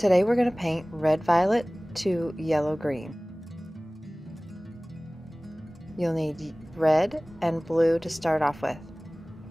Today we're going to paint red violet to yellow green. You'll need red and blue to start off with.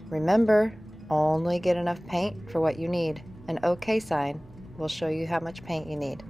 Remember, only get enough paint for what you need. An OK sign will show you how much paint you need.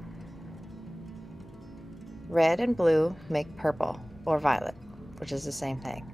Red and blue make purple or violet, which is the same thing.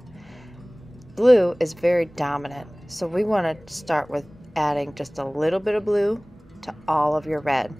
Blue is very dominant, so we want to start with adding just a little bit of blue to all of your red.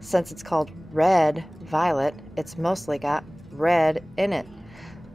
Since it's called red violet, it's mostly got red in it.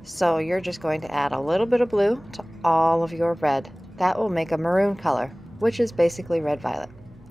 So you're just going to add a little bit of blue to all of your red. That will make a maroon color, which is basically red violet.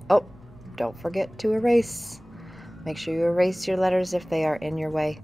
Oh, don't forget to erase. Make sure you erase your letters if they are in your way.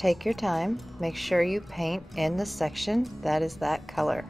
Take your time, make sure you paint in the section that is that color.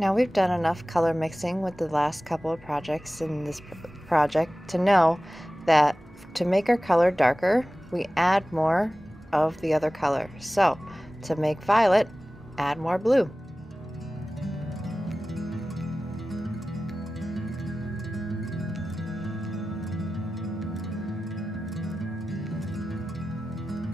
Now we've done enough color mixing with the last couple of projects in this project to know that to make our color darker, we add more of the other color. So to make violet, add more blue.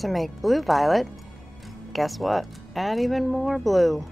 To make blue violet, guess what? Add even more blue.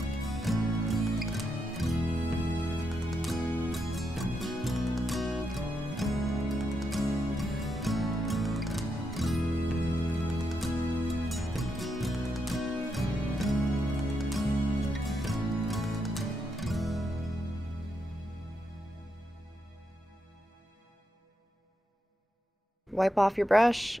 Wipe off your brush,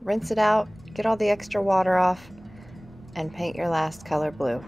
rinse it out, get all the extra water off, and paint your last color blue.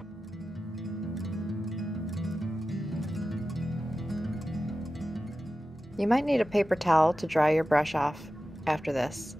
You might need a paper towel to dry your brush off after this.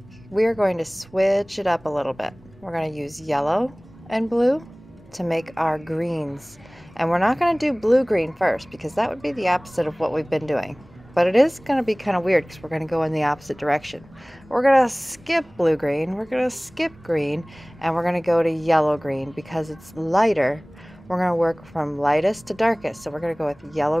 We are going to switch it up a little bit. We're going to use yellow and blue to make our greens. And we're not going to do blue-green first because that would be the opposite of what we've been doing but it is going to be kind of weird because we're going to go in the opposite direction. We're going to skip blue green, we're going to skip green, and we're going to go to yellow green because it's lighter. We're going to work from lightest to darkest. So we're going to go with yellow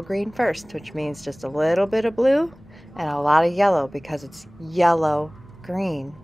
green first, which means just a little bit of blue and a lot of yellow because it's yellow green.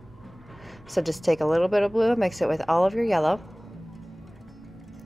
So just take a little bit of blue, mix it with all of your yellow,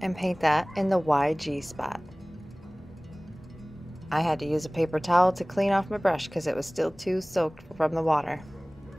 and paint that in the YG spot. I had to use a paper towel to clean off my brush because it was still too soaked from the water.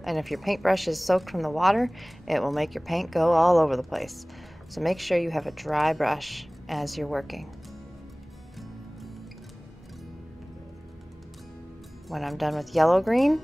And if your paintbrush is soaked from the water, it will make your paint go all over the place. So make sure you have a dry brush as you're working. When I'm done with yellow green,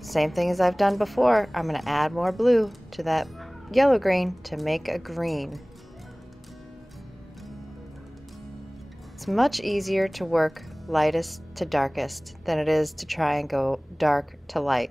same thing as I've done before, I'm going to add more blue to that yellow green to make a green. It's much easier to work lightest to darkest than it is to try and go dark to light.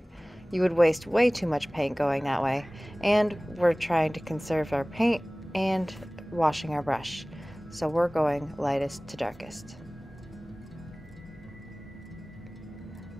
You would waste way too much paint going that way, and we're trying to conserve our paint and washing our brush. So we're going lightest to darkest.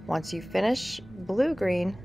Once you finish blue-green,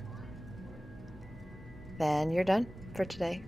then you're done for today.